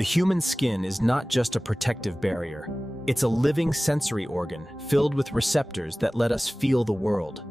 The human skin is not just a protective barrier. It's a living sensory organ filled with receptors that let us feel the world.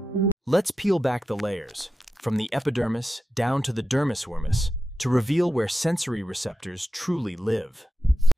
Let's peel back the layers, from the epidermis down to the dermis wormus, to reveal where sensory receptors truly live.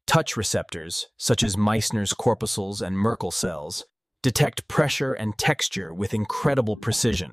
Touch receptors, such as Meissner's corpuscles and Merkel cells, detect pressure and texture with incredible precision.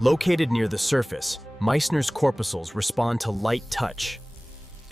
Located near the surface, Meissner's corpuscles respond to light touch.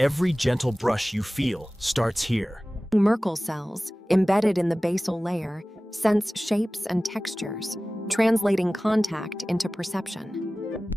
Every gentle brush you feel starts here. Merkel cells, embedded in the basal layer, sense shapes and textures, translating contact into perception.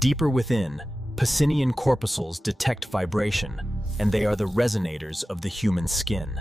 Deeper within, Pacinian corpuscles detect vibration, and they are the resonators of the human skin.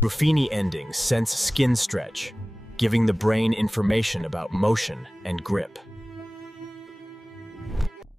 Ruffini endings sense skin stretch, giving the brain information about motion and grip.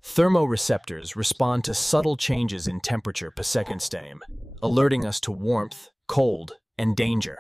Thermoreceptors respond to subtle changes in temperature per second stem, alerting us to warmth, cold, and danger.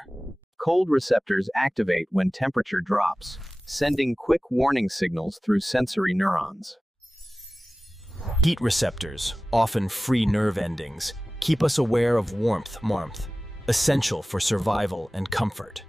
Cold receptors activate when temperature drops, sending quick warning signals through sensory neurons. Heat receptors, often free nerve endings, keep us aware of warmth, warmth, essential for survival and comfort.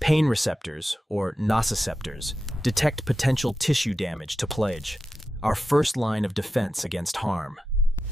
Pain receptors, or nociceptors, detect potential tissue damage to plage, our first line of defense against harm.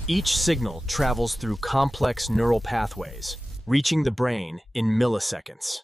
Each signal travels through complex neural pathways, reaching the brain in milliseconds.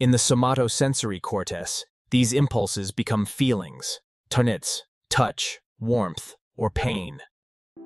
In the somatosensory cortex, these impulses become feelings, tonits, touch, warmth, or pain.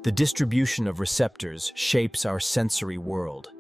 The distribution of receptors shapes our sensory world,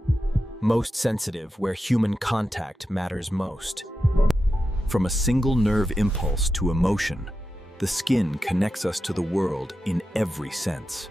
most sensitive where human contact matters most. From a single nerve impulse to emotion, the skin connects us to the world in every sense.